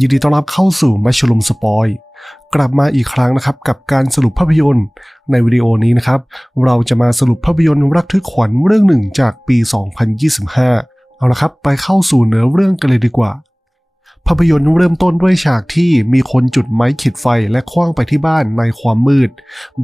ยินดีต้อนรับเข้าสู่มัชลุมสปอย กลับมาอีกครั้งนะครับ กับการสรุปภาพยนตร์ในวิดีโอนี้นะครับ เราจะมาสรุปภาพยนตร์รักทึกขวัญเรื่องหนึ่งจากปี 2025 เอาละครับ ไปเข้าสู่เนื้อเรื่องกันเลยดีกว่า ภาพยนตร์เริ่มต้นด้วยฉากที่มีคนจุดไม้ขีดไฟและคว้างไปที่บ้านในความมืด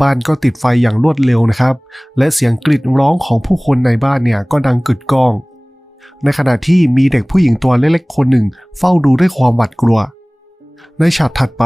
บ้านก็ติดไฟอย่างรวดเร็วนะครับ และเสียงกรีดร้องของผู้คนในบ้านเนี่ยก็ดังกึดก้อง ในขณะที่มีเด็กผู้หญิงตัวเล็กๆคนหนึ่งเฝ้าดูด้วยความหวาดกลัว ในฉากถัดไป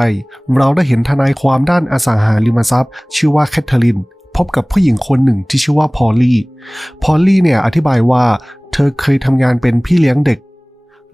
เราได้เห็นทนายความด้านอสังหาริมทรัพย์ ชื่อว่าแคทเธอรีนพบกับผู้หญิงคนหนึ่งที่ชื่อว่าพอลลี่ พอลลี่เนี่ยอธิบายว่าเธอเคยทำงานเป็นพี่เลี้ยงเด็ก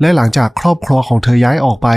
และหลังจากครอบครัวของเธอย้ายออกไป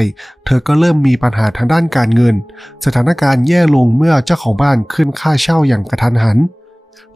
เธอก็เริ่มมีปัญหาทางด้านการเงิน สถานการณ์แย่ลงเมื่อเจ้าของบ้านขึ้นค่าเช่าอย่างกระทันหัน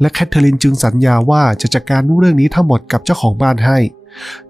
และแคทเธอรีนจึงสัญญาว่าจะจัดการเรื่องนี้ทั้งหมดกับเจ้าของบ้านให้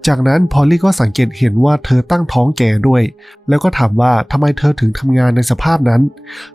จากนั้นพอลลี่ก็สังเกตเห็นว่าเธอตั้งท้องแก่ด้วย แล้วก็ถามว่าทำไมเธอถึงทำงานในสภาพนั้น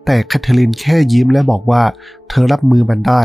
แต่แคทเธอรีนแค่ยิ้มและบอกว่าเธอรับมือมันได้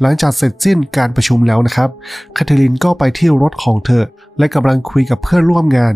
หลังจากเสร็จสิ้นการประชุมแล้วนะครับแคทเธอรีนก็ไปที่รถของเธอ และกำลังคุยกับเพื่อนร่วมงาน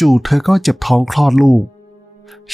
จู่ๆเธอก็เจ็บท้องคลอดลูก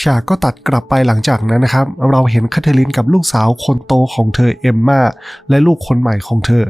ฉากก็ตัดกลับไปหลังจากนั้นนะครับ เราเห็นแคทเธอรีนกับลูกสาวคนโตของเธอเอมมาและลูกคนใหม่ของเธอ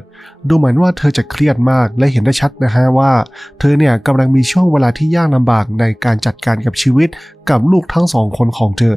ดูเหมือนว่าเธอจะเครียดมากและเห็นได้ชัดนะฮะว่า เธอเนี่ยกำลังมีช่วงเวลาที่ยากลำบากในการจัดการกับชีวิตกับลูกทั้งสองคนของเธอ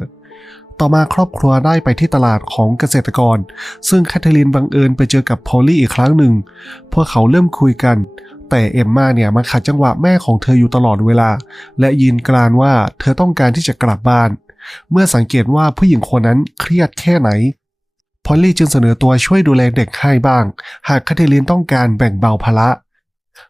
ต่อมาครอบครัวได้ไปที่ตลาดของเกษตรกร ซึ่งแคทเธอรีนบังเอิญไปเจอกับพอลลี่อีกครั้งหนึ่งพวกเขาเริ่มคุยกัน แต่เอมมาเนี่ยมาขัดจังหวะแม่ของเธออยู่ตลอดเวลา และยืนกรานว่าเธอต้องการที่จะกลับบ้าน เมื่อสังเกตว่าผู้หญิงคนนั้นเครียดแค่ไหนพอลลี่จึงเสนอตัวช่วยดูแลเด็กให้บ้าง หากแคทเธอรีนต้องการแบ่งเบาภาระ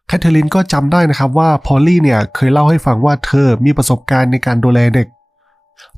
แคทเธอรีนก็จำได้นะครับว่าพอลลี่เนี่ยเคยเล่าให้ฟังว่าเธอมีประสบการณ์ในการดูแลเด็ก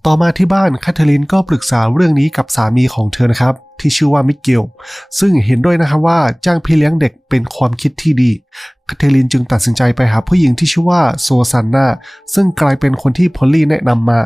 ต่อมาที่บ้านแคทเธอรีนก็ปรึกษาเรื่องนี้กับสามีของเธอนะครับ ที่ชื่อว่ามิเกล ซึ่งเห็นด้วยนะครับว่าจ้างพี่เลี้ยงเด็กเป็นความคิดที่ดีคาเทลินจึงตัดสินใจไปหาผู้หญิงที่ชื่อว่าโซซันนาซึ่งกลายเป็นคนที่พอลลี่แนะนำมา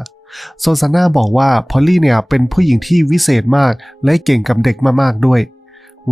โซซาน่าบอกว่าพอลลี่เนี่ยเป็นผู้หญิงที่วิเศษมากและเก่งกับเด็กมากๆด้วย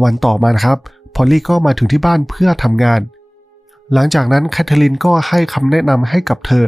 วันต่อมานะครับพอลลี่ก็มาถึงที่บ้านเพื่อทำงาน หลังจากนั้นแคทเธอรีนก็ให้คำแนะนำให้กับเธอ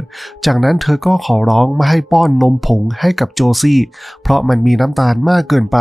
จากนั้นเธอก็ขอร้องไม่ให้ป้อนนมผงให้กับโจซี่ เพราะมันมีน้ำตาลมากเกินไป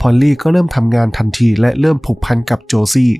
พอลลี่ก็เริ่มทำงานทันทีและเริ่มผูกพันกับโจซี่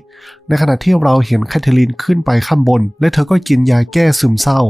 ในขณะที่เราเห็นแคทเธอรีนขึ้นไปข้างบน และเธอก็กินยาแก้ซึมเศร้า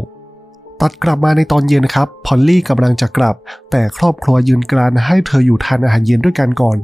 ตัดกลับมาในตอนเย็นครับ พอลลี่กำลังจะกลับ แต่ครอบครัวยืนกรานให้เธออยู่ทานอาหารเย็นด้วยกันก่อน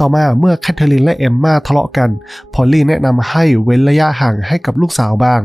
ต่อมาเมื่อแคทเธอรีนและเอมมาทะเลาะกัน พอลลี่แนะนำให้เว้นระยะห่างให้กับลูกสาวบ้าง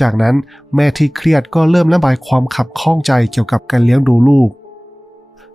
จากนั้นแม่ที่เครียดก็เริ่มระบายความขับข้องใจเกี่ยวกับการเลี้ยงดูลูก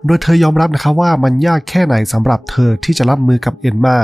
โดยเธอยอมรับนะครับว่ามันยากแค่ไหนสำหรับเธอที่จะรับมือกับเอมมา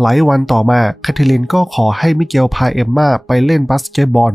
หลายวันต่อมาแคทเธอรีนก็ขอให้มิเกลพาเอมมาไปเล่นบาสเกตบอล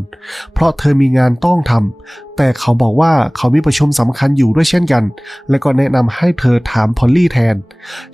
เพราะเธอมีงานต้องทำแต่เขาบอกว่าเขามีประชุมสำคัญอยู่ด้วยเช่นกัน และก็แนะนำให้เธอถามพอลลี่แทน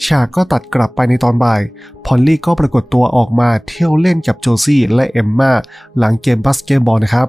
ฉากก็ตัดกลับไปในตอนบ่าย พอลลี่ก็ปรากฏตัวออกมาเที่ยวเล่นกับโจซี่และเอมมาหลังเกมบาสเกตบอลนะครับ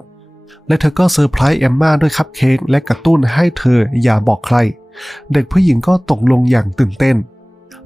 และเธอก็เซอร์ไพรส์เอมมาด้วยคัพเค้กและกระตุ้นให้เธออย่าบอกใคร เด็กผู้หญิงก็ตกลงอย่างตื่นเต้น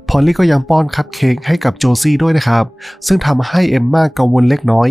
พอลลี่ก็ยังป้อนคัพเค้กให้กับโจซี่ด้วยนะครับ ซึ่งทำให้เอมมากังวลเล็กน้อย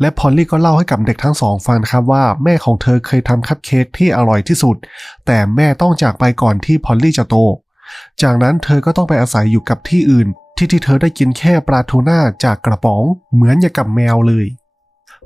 และพอลลี่ก็เล่าให้กับเด็กทั้งสองฟังนะครับว่าแม่ของเธอเคยทำคัพเค้กที่อร่อยที่สุด แต่แม่ต้องจากไปก่อนที่พอลลี่จะโต จากนั้นเธอก็ต้องไปอาศัยอยู่กับที่อื่น ที่ที่เธอได้กินแค่ปลาทูน่าจากกระป๋องเหมือนอย่างกับแมวเลย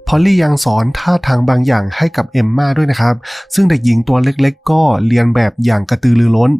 พอลลี่ยังสอนท่าทางบางอย่างให้กับเอมมาด้วยนะครับ ซึ่งเด็กหญิงตัวเล็กๆ ก็เรียนแบบอย่างกระตือรือร้น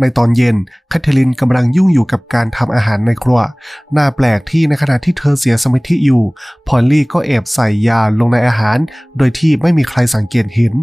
ในตอนเย็นแคทเธอรีนกำลังยุ่งอยู่กับการทำอาหารในครัว น่าแปลกที่ในขณะที่เธอเสียสมาธิอยู่ พอลลี่ก็แอบใส่ยาลงในอาหาร โดยที่ไม่มีใครสังเกตเห็น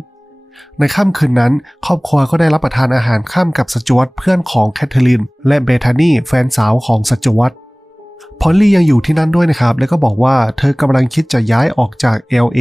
ในค่ำคืนนั้น ครอบครัวก็ได้รับประทานอาหารข้ามกับสจวตเพื่อนของแคทเธอรีนและเบธานีแฟนสาวของสจวต พอลลี่ยังอยู่ที่นั่นด้วยนะครับ แล้วก็บอกว่าเธอกำลังคิดจะย้ายออกจาก LA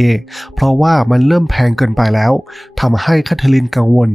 เพราะว่ามันเริ่มแพงเกินไปแล้วทำให้แคทเธอรีนกังวล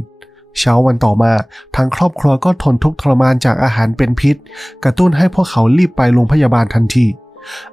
เช้าวันต่อมาทางครอบครัวก็ทนทุกข์ทรมานจากอาหารเป็นพิษ กระตุ้นให้พวกเขารีบไปโรงพยาบาลทันที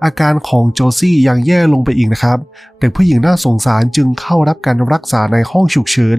อาการของโจซี่ยังแย่ลงไปอีกนะครับ เด็กผู้หญิงน่าสงสารจึงเข้ารับการรักษาในห้องฉุกเฉิน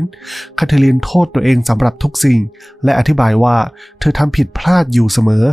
คาเทลินโทษตัวเองสำหรับทุกสิ่ง และอธิบายว่าเธอทำผิดพลาดอยู่เสมอ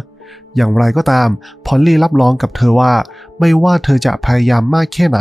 อย่างไรก็ตาม พอลลี่รับรองกับเธอว่า ไม่ว่าเธอจะพยายามมากแค่ไหน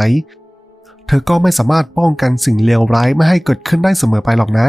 เธอก็ไม่สามารถป้องกันสิ่งเลวร้ายไม่ให้เกิดขึ้นได้เสมอไปหรอกนะ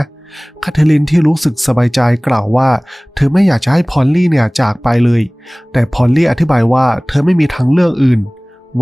คาเทลินที่รู้สึกสบายใจกล่าวว่า เธอไม่อยากจะให้พอลลี่เนี่ยจากไปเลย แต่พอลลี่อธิบายว่าเธอไม่มีทางเลือกอื่น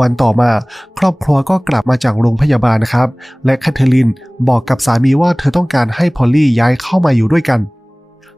วันต่อมา ครอบครัวก็กลับมาจากโรงพยาบาลนะครับ และแคทเธอรีนบอกกับสามีว่าเธอต้องการให้พอลลี่ย้ายเข้ามาอยู่ด้วยกัน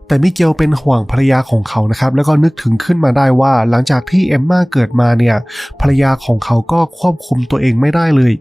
แต่มิเกลเป็นห่วงภรรยาของเขานะครับ แล้วก็นึกถึงขึ้นมาได้ว่าหลังจากที่เอมมาเกิดมาเนี่ยภรรยาของเขาก็ควบคุมตัวเองไม่ได้เลย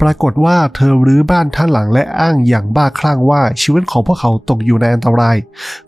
ปรากฏว่าเธอรื้อบ้านท่านหลังและอ้างอย่างบ้าคลั่งว่าชีวิตของพวกเขาตกอยู่ในอันตราย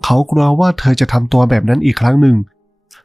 เขากลัวว่าเธอจะทำตัวแบบนั้นอีกครั้งหนึ่ง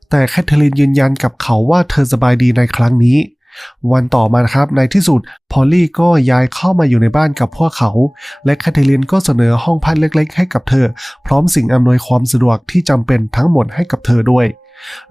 แต่แคทเธอรีนยืนยันกับเขาว่าเธอสบายดีในครั้งนี้ วันต่อมาครับในที่สุดพอลลี่ก็ย้ายเข้ามาอยู่ในบ้านกับพวกเขา และแคทเธอรีนก็เสนอห้องพักเล็กๆ ให้กับเธอ พร้อมสิ่งอำนวยความสะดวกที่จำเป็นทั้งหมดให้กับเธอด้วย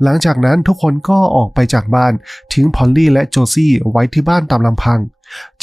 หลังจากนั้นทุกคนก็ออกไปจากบ้านทิ้งพอลลี่และโจซี่ไว้ที่บ้านตามลำพัง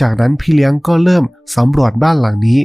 จากนั้นพี่เลี้ยงก็เริ่มสำรวจบ้านหลังนี้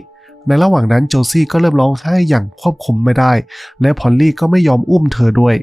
ในระหว่างนั้นโจซี่ก็เริ่มร้องไห้อย่างควบคุมไม่ได้ และพอลลี่ก็ไม่ยอมอุ้มเธอด้วย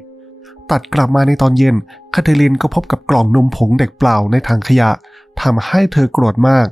ตัดกลับมาในตอนเย็น คาเทลินก็พบกับกล่องนมผงเด็กเปล่าในถังขยะทำให้เธอโกรธมาก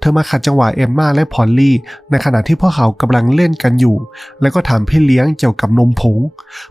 เธอมาขัดจังหวะเอมมาและพอลลี่ ในขณะที่พวกเขากำลังเล่นกันอยู่ แล้วก็ถามพี่เลี้ยงเกี่ยวกับนมผง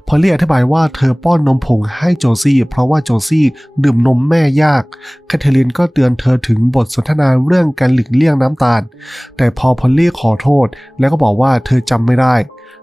พอลลี่อธิบายว่าเธอป้อนนมผงให้โจซี่เพราะว่าโจซี่ดื่มนมแม่ยากแคทเธอรีนก็เตือนเธอถึงบทสนทนาเรื่องการหลีกเลี่ยงน้ำตาล แต่พอพอลลี่ขอโทษ แล้วก็บอกว่าเธอจำไม่ได้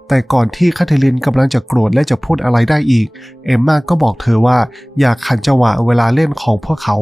แต่ก่อนที่คทเธอรีนกำลังจะโกรธและจะพูดอะไรได้อีก เอมมาก็บอกเธอว่า อยากขันจังหวะเวลาเล่นของพวกเขา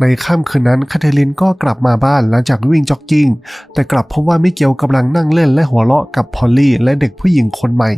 ในค่ำคืนนั้นคาเทลินก็กลับมาบ้านหลังจากวิ่งจ็อกกิ้ง แต่กลับพบว่ามิเกลกำลังนั่งเล่นและหัวเราะกับพอลลี่และเด็กผู้หญิงคนใหม่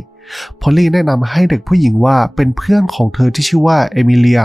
พอลลี่แนะนำให้เด็กผู้หญิงว่าเป็นเพื่อนของเธอที่ชื่อว่าเอมิเลีย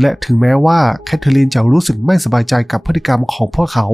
และถึงแม้ว่าแคทเธอรีนจะรู้สึกไม่สบายใจกับพฤติกรรมของพวกเขา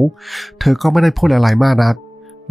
เธอก็ไม่ได้พูดอะไรมากนัก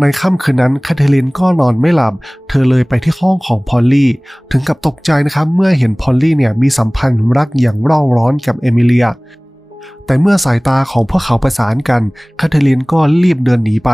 ในค่ำคืนนั้นแคทเธอรีนก็นอนไม่หลับ เธอเลยไปที่ห้องของพอลลี่ ถึงกับตกใจนะครับเมื่อเห็นพอลลี่เนี่ยมีสัมพันธ์รักอย่างเร่าร้อนกับเอมิเลีย แต่เมื่อสายตาของพวกเขาประสานกันคาเทลินก็รีบเดินหนีไป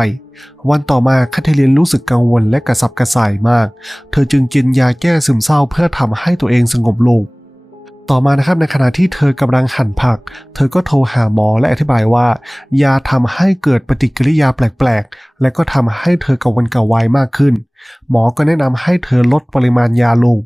วันต่อมาคาเทลินรู้สึกกังวลและกระสับกระส่ายมาก เธอจึงกินยาแก้ซึมเศร้าเพื่อทำให้ตัวเองสงบลงต่อมานะครับในขณะที่เธอกำลังหั่นผัก เธอก็โทรหาหมอและอธิบายว่า ยาทำให้เกิดปฏิกิริยาแปลกๆ และก็ทำให้เธอกระวนกระวายมากขึ้น หมอก็แนะนำให้เธอลดปริมาณยาลง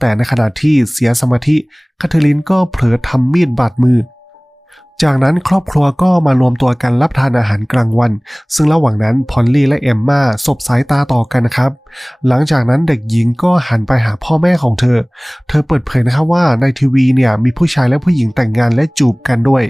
แต่ในขณะที่เสียสมาธิคาเทลินก็เผลอทำมีดบาดมือ จากนั้นครอบครัวก็มารวมตัวกันรับทานอาหารกลางวัน ซึ่งระหว่างนั้นพอลลี่และเอมมาสบสายตาต่อกันนะครับหลังจากนั้นเด็กหญิงก็หันไปหาพ่อแม่ของเธอ เธอเปิดเผยนะครับว่าในทีวีเนี่ยมีผู้ชายและผู้หญิงแต่งงานและจูบกันด้วย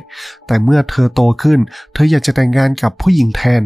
แต่เมื่อเธอโตขึ้น เธออยากจะแต่งงานกับผู้หญิงแทน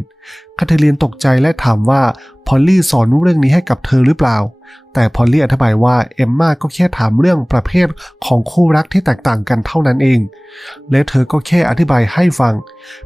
คาเทลีนตกใจและถามว่าพอลลี่สอนเรื่องนี้ให้กับเธอหรือเปล่า แต่พอลลี่อธิบายว่าเอมมาก็แค่ถามเรื่องประเภทของคู่รักที่แตกต่างกันเท่านั้นเอง และเธอก็แค่อธิบายให้ฟัง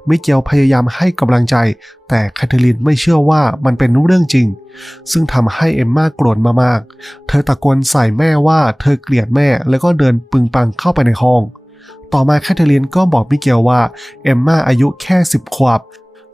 มิเกลพยายามให้กำลังใจ แต่คาเทลินไม่เชื่อว่ามันเป็นเรื่องจริงซึ่งทำให้เอมมาโกรธมากๆ เธอตะโกนใส่แม่ว่าเธอเกลียดแม่แล้วก็เดินปึงปังเข้าไปในห้อง ต่อมาแคทเธอรีนก็บอกมิเกลว่าเอมมาอายุแค่สิบขวบ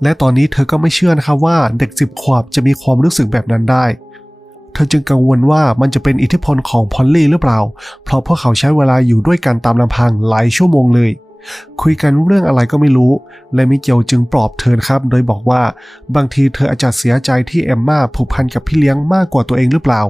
และตอนนี้เธอก็ไม่เชื่อนะครับว่าเด็กสิบขวบจะมีความรู้สึกแบบนั้นได้ เธอจึงกังวลว่ามันจะเป็นอิทธิพลของพอลลี่หรือเปล่า เพราะพวกเขาใช้เวลาอยู่ด้วยกันตามลำพังหลายชั่วโมงเลย คุยกันเรื่องอะไรก็ไม่รู้ และมิเกลจึงปลอบเธอครับ โดยบอกว่าบางทีเธออาจจะเสียใจที่เอมมาผูกพันกับพี่เลี้ยงมากกว่าตัวเองหรือเปล่า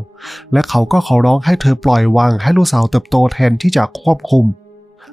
และเขาก็ขอร้องให้เธอปล่อยวางให้ลูกสาวเติบโตแทนที่จะควบคุม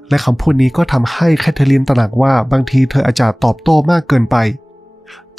และคำพูดนี้ก็ทำให้แคทเธอรีนตระหนักว่าบางทีเธออาจจะตอบโต้มากเกินไป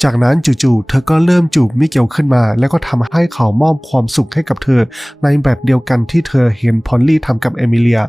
จากนั้นจู่ๆ เธอก็เริ่มจูบมิเกลขึ้นมา แล้วก็ทำให้เขามอบความสุขให้กับเธอ ในแบบเดียวกันที่เธอเห็นพอลลี่ทำกับเอมิเลีย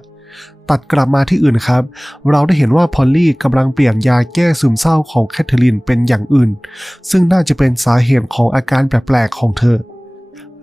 ตัดกลับมาที่อื่นครับ เราได้เห็นว่าพอลลี่กำลังเปลี่ยนยาแก้ซึมเศร้าของแคทเธอรีนเป็นอย่างอื่น ซึ่งน่าจะเป็นสาเหตุของอาการแปลกๆของเธอ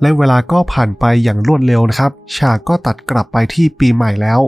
และเวลาก็ผ่านไปอย่างรวดเร็วนะครับ ฉากก็ตัดกลับไปที่ปีใหม่แล้ว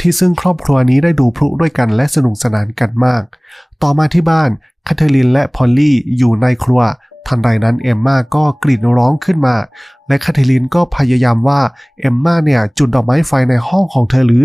ที่ซึ่งครอบครัวนี้ได้ดูพลุด้วยกันและสนุกสนานกันมาก ต่อมาที่บ้านคาเทลินและพอลลี่อยู่ในครัว ทันใดนั้นเอมมาก็กรีดร้องขึ้นมา และคาเทลินก็พยายามว่าเอมมาเนี่ยจุดดอกไม้ไฟในห้องของเธอหรือ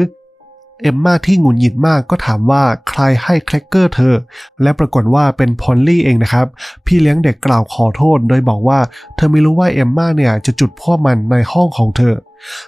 เอมมาที่หงุดหงิดมากก็ถามว่าใครให้แครกเกอร์เธอ และปรากฏว่าเป็นพอลลี่เองนะครับ พี่เลี้ยงเด็กกล่าวขอโทษ โดยบอกว่า เธอไม่รู้ว่าเอมมาเนี่ยจะจุดพวกมันในห้องของเธอ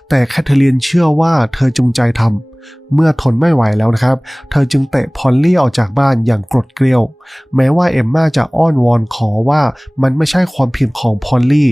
แต่แคทเธอรีนเชื่อว่าเธอจงใจทำเมื่อทนไม่ไหวแล้วนะครับ เธอจึงเตะพอลลี่ออกจากบ้านอย่างกรดเกลียว แม้ว่าเอมมาจะอ้อนวอนขอว่ามันไม่ใช่ความผิดของพอลลี่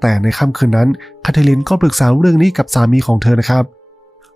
แต่ในค่ำคืนนั้นแคาเธอรีนก็ปรึกษาเรื่องนี้กับสามีของเธอนะครับ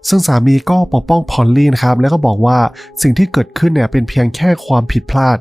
ซึ่งสามีก็ปกป้องพอลลี่นะครับ แล้วก็บอกว่าสิ่งที่เกิดขึ้นเนี่ยเป็นเพียงแค่ความผิดพลาด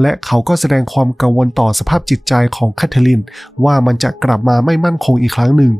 และเขาก็แสดงความกังวลต่อสภาพจิตใจของแคทเธอรีนว่ามันจะกลับมาไม่มั่นคงอีกครั้งหนึ่ง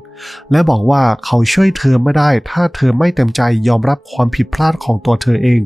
และบอกว่าเขาช่วยเธอไม่ได้ ถ้าเธอไม่เต็มใจยอมรับความผิดพลาดของตัวเธอเอง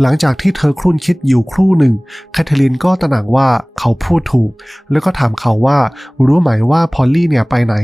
หลังจากที่เธอครุ่นคิดอยู่ครู่หนึ่งแคทเธอรีนก็ตระหนักว่าเขาพูดถูก แล้วก็ถามเขาว่ารู้ไหมว่าพอลลี่เนี่ยไปไหน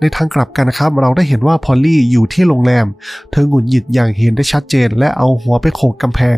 ในทางกลับกันนะครับ เราได้เห็นว่าพอลลี่อยู่ที่โรงแรม เธอหงุดหงิดอย่างเห็นได้ชัดเจน และเอาหัวไปโขกกำแพง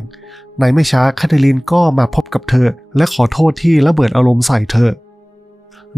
ในไม่ช้าแคทเธอรีนก็มาพบกับเธอ และขอโทษที่ระเบิดอารมณ์ใส่เธอ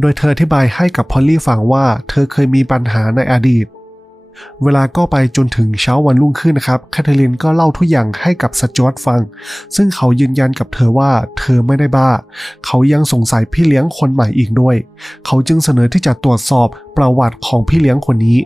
โดยเธออธิบายให้กับพอลลี่ฟังว่า เธอเคยมีปัญหาในอดีต เวลาก็ไปจนถึงเช้าวันรุ่งขึ้นนะครับแคทเธอรีนก็เล่าทุกอย่างให้กับสจวตฟัง ซึ่งเขายืนยันกับเธอว่าเธอไม่ได้บ้า เขายังสงสัยพี่เลี้ยงคนใหม่อีกด้วย เขาจึงเสนอที่จะตรวจสอบประวัติของพี่เลี้ยงคนนี้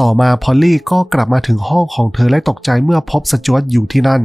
ต่อมาพอลลี่ก็กลับมาถึงห้องของเธอและตกใจเมื่อพบสจวตอยู่ที่นั่น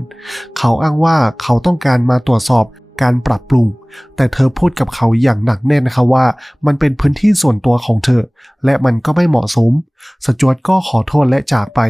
เขาอ้างว่าเขาต้องการมาตรวจสอบ การปรับปรุง แต่เธอพูดกับเขาอย่างหนักแน่นนะคะว่ามันเป็นพื้นที่ส่วนตัวของเธอ และมันก็ไม่เหมาะสม สจวตก็ขอโทษและจากไป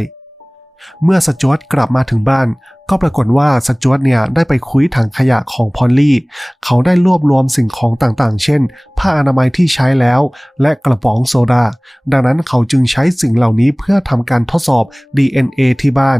เมื่อสจวตกลับมาถึงบ้าน ก็ปรากฏว่าสจวตเนี่ยได้ไปคุยถังขยะของพอลลี่ เขาได้รวบรวมสิ่งของต่างๆ เช่น ผ้าอนามัยที่ใช้แล้ว และกระป๋องโซดา ดังนั้นเขาจึงใช้สิ่งเหล่านี้เพื่อทำการทดสอบ DNA ที่บ้าน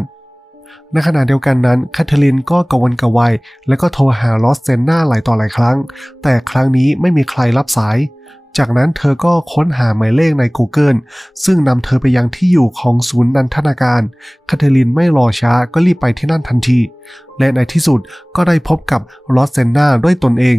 ในขณะเดียวกันนั้นแคทเธอรีนก็กวนกวายและก็โทรหาลอสเซนนาหลายต่อหลายครั้ง แต่ครั้งนี้ไม่มีใครรับสาย จากนั้นเธอก็ค้นหาหมายเลขใน Google ซึ่งนำเธอไปยังที่อยู่ของศูนย์นันทนาการแคทเธอรีนไม่รอช้าก็รีบไปที่นั่นทันที และในที่สุดก็ได้พบกับลอสเซนนาด้วยตนเอง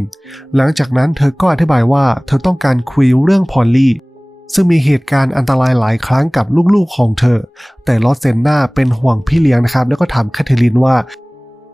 หลังจากนั้นเธอก็อธิบายว่าเธอต้องการคุยเรื่องพอลลี่ ซึ่งมีเหตุการณ์อันตรายหลายครั้งกับลูกๆของเธอ แต่ลอสเซนนาเป็นห่วงพี่เลี้ยงนะครับ แล้วก็ถามแคทเธอรีนว่า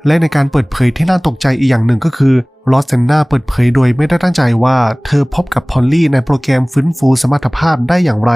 และในการเปิดเผยที่น่าตกใจอีกอย่างหนึ่งก็คือลอสเซนนาเปิดเผยโดยไม่ได้ตั้งใจว่า เธอพบกับพอลลี่ในโปรแกรมฟื้นฟูสมรรถภาพได้อย่างไร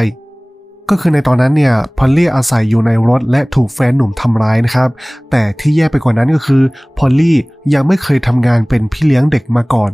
ก็คือในตอนนั้นเนี่ยพอลลี่อาศัยอยู่ในรถและถูกแฟนหนุ่มทำร้ายนะครับ แต่ที่แย่ไปกว่านั้นก็คือพอลลี่ยังไม่เคยทำงานเป็นพี่เลี้ยงเด็กมาก่อน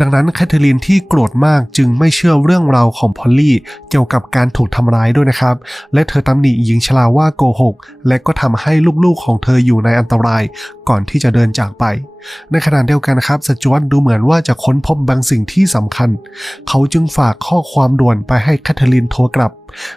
ดังนั้นแคทเธอรีนที่โกรธมากจึงไม่เชื่อเรื่องราวของพอลลี่เกี่ยวกับการถูกทำร้ายด้วยนะครับ และเธอตำหนิหญิงชราว่าโกหก และก็ทำให้ลูกๆของเธออยู่ในอันตราย ก่อนที่จะเดินจากไป ในขณะเดียวกันครับสจวตดูเหมือนว่าจะค้นพบบางสิ่งที่สำคัญ เขาจึงฝากข้อความด่วนไปให้แคทเธอรีนโทรกลับ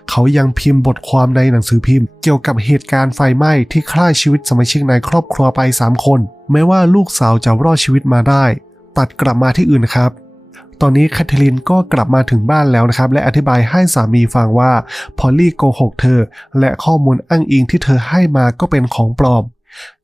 เขายังพิมพ์บทความในหนังสือพิมพ์ เกี่ยวกับเหตุการณ์ไฟไหม้ที่ฆ่าชีวิตสมาชิกในครอบครัวไป 3 คนแม้ว่าลูกสาวจะรอดชีวิตมาได้ ตัดกลับมาที่อื่นครับ ตอนนี้แคทเธอรีนก็กลับมาถึงบ้านแล้วนะครับ และอธิบายให้สามีฟังว่าพอลลี่โกหกเธอ และข้อมูลอ้างอิงที่เธอให้มาก็เป็นของปลอม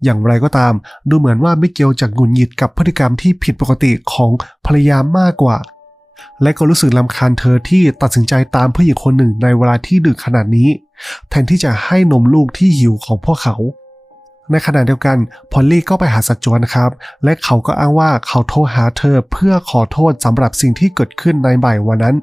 อย่างไรก็ตาม ดูเหมือนว่ามิเกลจะหงุดหงิดกับพฤติกรรมที่ผิดปกติของภรรยามากกว่าและก็รู้สึกลำคาญเธอที่ตัดสินใจตามผู้หญิงคนหนึ่งในเวลาที่ดึกขนาดนี้ แทนที่จะให้นมลูกที่หิวของพวกเขา ในขณะเดียวกันพอลลี่ก็ไปหาสัจจวนนะครับ และเขาก็อ้างว่าเขาโทรหาเธอเพื่อขอโทษสำหรับสิ่งที่เกิดขึ้นในบ่ายวันนั้น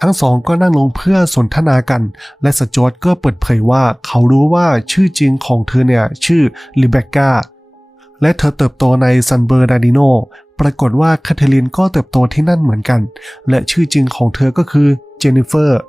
ทั้งสองก็นั่งลงเพื่อสนทนากัน และสจวตก็เปิดเผยว่าเขารู้ว่าชื่อจริงของเธอเนี่ยชื่อลิเบกาและเธอเติบโตในซันเบอร์ดาดิโน ปรากฏว่าแคทเธอรีนก็เติบโตที่นั่นเหมือนกัน และชื่อจริงของเธอก็คือเจนนิเฟอร์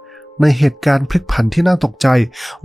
ในเหตุการณ์พลิกผันที่น่าตกใจ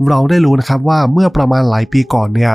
เราได้รู้นะครับว่าเมื่อประมาณหลายปีก่อนเนี่ย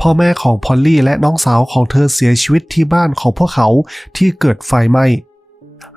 พ่อแม่ของพอลลี่และน้องสาวของเธอเสียชีวิตที่บ้านของพวกเขาที่เกิดไฟไหม้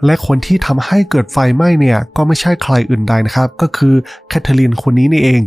และคนที่ทำให้เกิดไฟไหม้เนี่ยก็ไม่ใช่ใครอื่นใดนะครับ ก็คือแคทเธอรีนคนนี้นี่เอง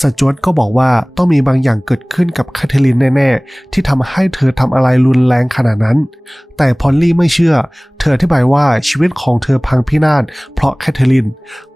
สจวตก็บอกว่าต้องมีบางอย่างเกิดขึ้นกับแคทเธอรีนแน่ๆ ที่ทำให้เธอทำอะไรรุนแรงขนาดนั้น แต่พอลลี่ไม่เชื่อ เธออธิบายว่าชีวิตของเธอพังพินาศเพราะแคทเธอรีน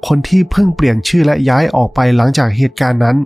คนที่เพิ่งเปลี่ยนชื่อและย้ายออกไปหลังจากเหตุการณ์นั้น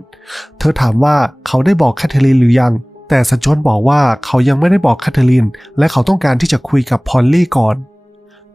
เธอถามว่าเขาได้บอกแคทเธอรีนหรือยัง แต่สจวตบอกว่าเขายังไม่ได้บอกแคทเธอรีน และเขาต้องการที่จะคุยกับพอลลี่ก่อน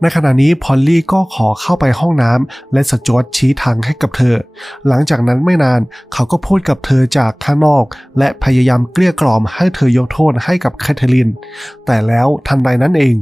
ในขณะนี้พอลลี่ก็ขอเข้าไปห้องน้ำและสจวตชี้ทางให้กับเธอ หลังจากนั้นไม่นานเขาก็พูดกับเธอจากข้างนอก และพยายามเกลี้ยกล่อมให้เธอยกโทษให้กับแคทเธอรีน แต่แล้วทันใดนั้นเอง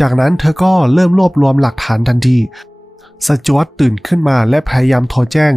จากนั้นเธอก็เริ่มรวบรวมหลักฐานทันที สจวตตื่นขึ้นมาและพยายามโทรแจ้ง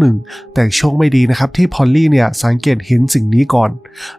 191 แต่โชคไม่ดีนะครับที่พอลลี่เนี่ยสังเกตเห็นสิ่งนี้ก่อน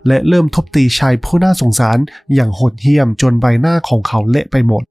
และเริ่มทุบตีชายผู้น่าสงสารอย่างโหดเหี้ยมจนใบหน้าของเขาเละไปหมด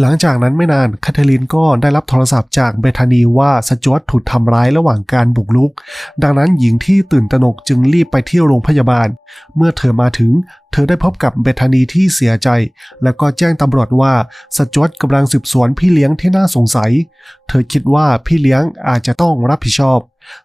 หลังจากนั้นไม่นานคาเทลินก็ได้รับโทรศัพท์จากเบธานีว่าสจวตถูกทำร้ายระหว่างการบุกรุก ดังนั้นหญิงที่ตื่นตระหนกจึงรีบไปที่โรงพยาบาล เมื่อเธอมาถึง เธอได้พบกับเบธานีที่เสียใจ แล้วก็แจ้งตำรวจว่าสจวตกำลังสืบสวนพี่เลี้ยงที่น่าสงสัย เธอคิดว่าพี่เลี้ยงอาจจะต้องรับผิดชอบ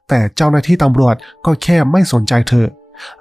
แต่เจ้าหน้าที่ตำรวจก็แค่ไม่สนใจเธอ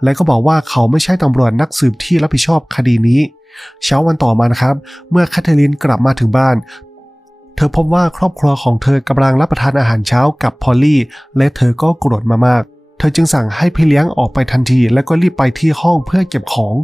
และก็บอกว่าเขาไม่ใช่ตำรวจนักสืบที่รับผิดชอบคดีนี้ เช้าวันต่อมานะครับ เมื่อแคทเธอรีนกลับมาถึงบ้าน เธอพบว่าครอบครัวของเธอกำลังรับประทานอาหารเช้ากับพอลลี่และเธอก็โกรธมามาก เธอจึงสั่งให้พี่เลี้ยงออกไปทันที และก็รีบไปที่ห้องเพื่อเก็บของ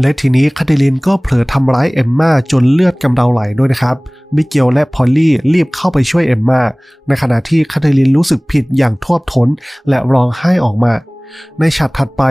และทีนี้คาเทลินก็เผลอทำร้ายเอมมาจนเลือดกำเดาไหลด้วยนะครับ มิเกลและพอลลี่รีบเข้าไปช่วยเอมมาในขณะที่คาเทลินรู้สึกผิดอย่างท่วมท้นและร้องไห้ออกมา ในฉากถัดไป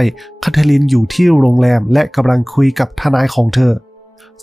คาเทลินอยู่ที่โรงแรมและกำลังคุยกับทนายของเธอ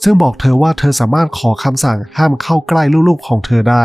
ซึ่งบอกเธอว่าเธอสามารถขอคำสั่งห้ามเข้าใกล้ลูกๆของเธอได้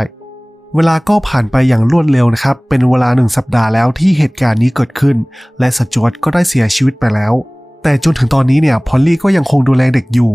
เวลาก็ผ่านไปอย่างรวดเร็วนะครับ เป็นเวลาหนึ่งสัปดาห์แล้วที่เหตุการณ์นี้เกิดขึ้น และสจวตก็ได้เสียชีวิตไปแล้ว แต่จนถึงตอนนี้เนี่ยพอลลี่ก็ยังคงดูแลเด็กอยู่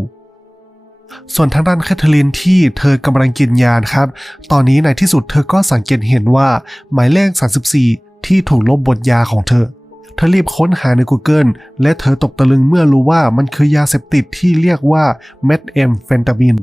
ส่วนทางด้านแคทเธอรีนที่เธอกำลังกินยานครับ ตอนนี้ในที่สุดเธอก็สังเกตเห็นว่าหมายเลข 34 ที่ถูกลบบนยาของเธอ เธอรีบค้นหาใน Google และเธอตกตะลึงเมื่อรู้ว่ามันคือยาเสพติดที่เรียกว่าเมทเอมเฟนตามิน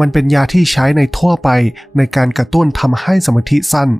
มันเป็นยาที่ใช้ในทั่วไปในการกระตุ้นทำให้สมาธิสั้น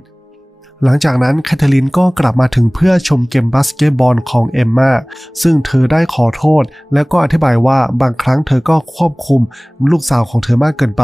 หลังจากนั้นแคทเธอรีนก็กลับมาถึงเพื่อชมเกมบาสเกตบอลของเอมมาซึ่งเธอได้ขอโทษ และก็อธิบายว่าบางครั้งเธอก็ควบคุมลูกสาวของเธอมากเกินไป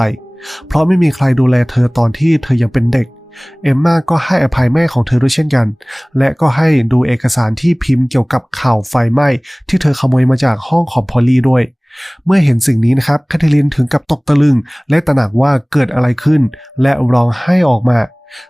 เพราะไม่มีใครดูแลเธอตอนที่เธอยังเป็นเด็ก เอมมาก็ให้อภัยแม่ของเธอด้วยเช่นกัน และก็ให้ดูเอกสารที่พิมพ์เกี่ยวกับข่าวไฟไหม้ที่เธอขโมยมาจากห้องของพอลลี่ด้วย เมื่อเห็นสิ่งนี้นะครับแคทเธอรีนถึงกับตกตะลึง และตระหนักว่าเกิดอะไรขึ้น และร้องไห้ออกมา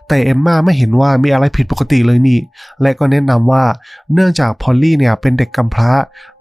แต่เอมมาไม่เห็นว่ามีอะไรผิดปกติเลยนี่ และก็แนะนำว่าเนื่องจากพอลลี่เนี่ยเป็นเด็กกำพร้า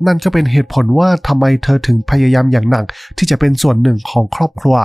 นั่นก็เป็นเหตุผลว่าทำไมเธอถึงพยายามอย่างหนักที่จะเป็นส่วนหนึ่งของครอบครัว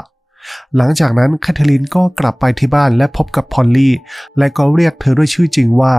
หลังจากนั้นแคทเธอรีนก็กลับไปที่บ้านและพบกับพอลลี่ และก็เรียกเธอด้วยชื่อจริงว่า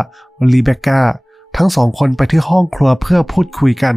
รีเบคก้าทั้งสองคนไปที่ห้องครัวเพื่อพูดคุยกัน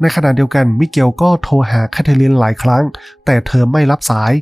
ในขณะเดียวกันมิเกลก็โทรหาแคทเธอรีนหลายครั้ง แต่เธอไม่รับสาย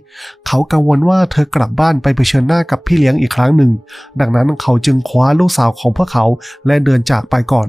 เขากังวลว่าเธอกลับบ้านไปเผชิญหน้ากับพี่เลี้ยงอีกครั้งหนึ่ง ดังนั้นเขาจึงคว้าลูกสาวของพวกเขาและเดินจากไปก่อน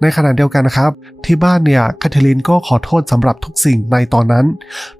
ในขณะเดียวกันนะครับ ที่บ้านเนี่ยแคทเธอรีนก็ขอโทษสำหรับทุกสิ่งในตอนนั้น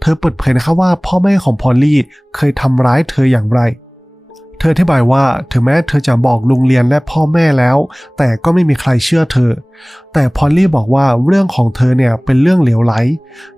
เธอเปิดเผยนะครับว่าพ่อแม่ของพอลลี่เคยทำร้ายเธออย่างไร เธออธิบายว่าถึงแม้เธอจะบอกโรงเรียนและพ่อแม่แล้ว แต่ก็ไม่มีใครเชื่อเธอ แต่พอลลี่บอกว่าเรื่องของเธอเนี่ยเป็นเรื่องเหลวไหล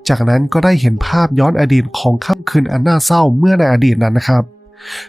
จากนั้นก็ได้เห็นภาพย้อนอดีตของค่ำคืนอันน่าเศร้าเมื่อในอดีตนั้นนะครับ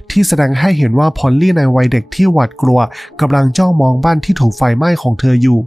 ที่แสดงให้เห็นว่าพอลลี่ในวัยเด็กที่หวาดกลัวกำลังจ้องมองบ้านที่ถูกไฟไหม้ของเธออยู่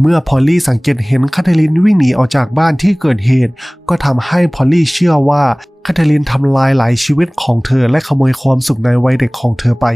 เมื่อพอลลี่สังเกตเห็นคาเทลินวิ่งหนีออกจากบ้านที่เกิดเหตุ ก็ทำให้พอลลี่เชื่อว่าคาเทลินทำลายหลายชีวิตของเธอและขโมยความสุขในวัยเด็กของเธอไป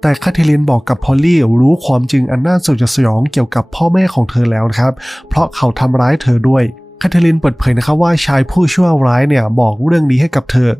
แต่คาเทลินบอกกับพอลลี่รู้ความจริงอันน่าสยดสยองเกี่ยวกับพ่อแม่ของเธอแล้วนะครับ เพราะเขาทำร้ายเธอด้วยคาเทลินเปิดเผยนะครับว่าชายผู้ชั่วร้ายเนี่ยบอกเรื่องนี้ให้กับเธอ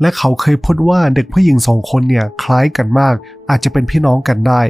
และเขาเคยพูดว่าเด็กผู้หญิงสองคนเนี่ยคล้ายกันมาก อาจจะเป็นพี่น้องกันได้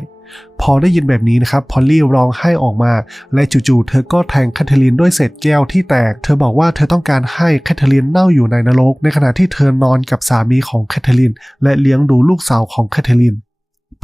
อได้ยินแบบนี้นะครับพอลลี่ร้องไห้ออกมา และจู่ๆเธอก็แทงแคทเธอรีนด้วยเศษแก้วที่แตก เธอบอกว่าเธอต้องการให้แคทเธอรีนเน่าอยู่ในนรก ในขณะที่เธอนอนกับสามีของแคทเธอรีนและเลี้ยงดูลูกสาวของแคทเธอรีน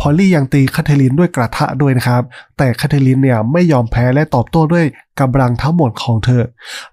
พอลลี่ยังตีแคทเธอรีนด้วยกระทะด้วยนะครับ แต่แคทเธอรีนเนี่ยไม่ยอมแพ้และตอบโต้ด้วยกำลังทั้งหมดของเธอ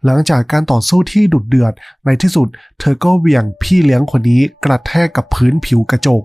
หลังจากการต่อสู้ที่ดุเดือด ในที่สุด เธอก็เหวี่ยงพี่เลี้ยงคนนี้กระแทกกับพื้นผิวกระจก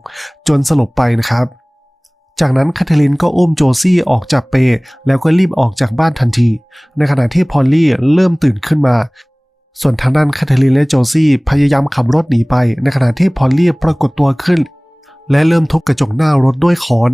จนสลบไปนะครับ จากนั้นแคทเธอรีนก็อุ้มโจซี่ออกจากเป แล้วก็รีบออกจากบ้านทันที ในขณะที่พอลลี่เริ่มตื่นขึ้นมา ส่วนทางด้านแคทเธอรีนและโจซี่พยายามขับรถหนีไป ในขณะที่พอลลี่ปรากฏตัวขึ้น และเริ่มทุบกระจกหน้ารถด้วยค้อน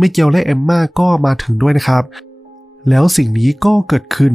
มิเกลและเอมม่าก็มาถึงด้วยนะครับ แล้วสิ่งนี้ก็เกิดขึ้น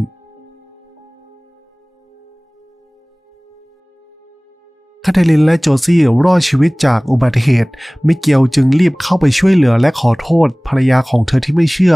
คาเทลินและโจซี่รอดชีวิตจากอุบัติเหตุ มิเกลจึงรีบเข้าไปช่วยเหลือและขอโทษภรรยาของเธอที่ไม่เชื่อ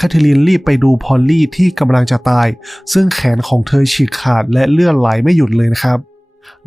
คาเทลินรีบไปดูพอลลี่ที่กำลังจะตาย ซึ่งแขนของเธอฉีกขาดและเลือดไหลไม่หยุดเลยนะครับ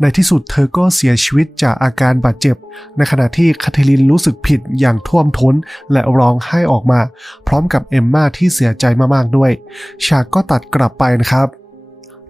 ในที่สุดเธอก็เสียชีวิตจากอาการบาดเจ็บ ในขณะที่คาเทลินรู้สึกผิดอย่างท่วมท้นและร้องไห้ออกมา พร้อมกับเอมมาที่เสียใจมากๆด้วย ฉากก็ตัดกลับไปนะครับ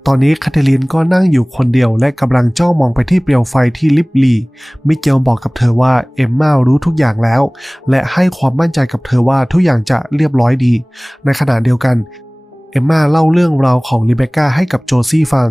ตอนนี้คาเทลินก็นั่งอยู่คนเดียวและกำลังจ้องมองไปที่เปลวไฟที่ลิบลีมิเกลบอกกับเธอว่าเอมมารู้ทุกอย่างแล้ว และให้ความมั่นใจกับเธอว่าทุกอย่างจะเรียบร้อยดี ในขณะเดียวกันเอมมาเล่าเรื่องราวของลิเบก้าให้กับโจซี่ฟัง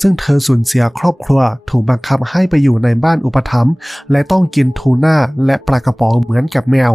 ซึ่งเธอสูญเสียครอบครัว ถูกบังคับให้ไปอยู่ในบ้านอุปถัมภ์และต้องกินทูน่าและปลากระป๋องเหมือนกับแมว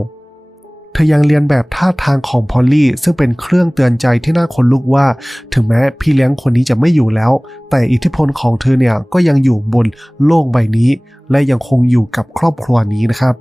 เธอยังเรียนแบบท่าทางของพอลลี่ซึ่งเป็นเครื่องเตือนใจที่น่าขนลุกว่า ถึงแม้พี่เลี้ยงคนนี้จะไม่อยู่แล้ว แต่อิทธิพลของเธอเนี่ยก็ยังอยู่บนโลกใบนี้ และยังคงอยู่กับครอบครัวนี้นะครับ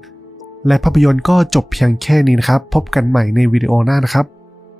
และภาพยนตร์ก็จบเพียงแค่นี้นะครับ พบกันใหม่ในวิดีโอหน้านะครับ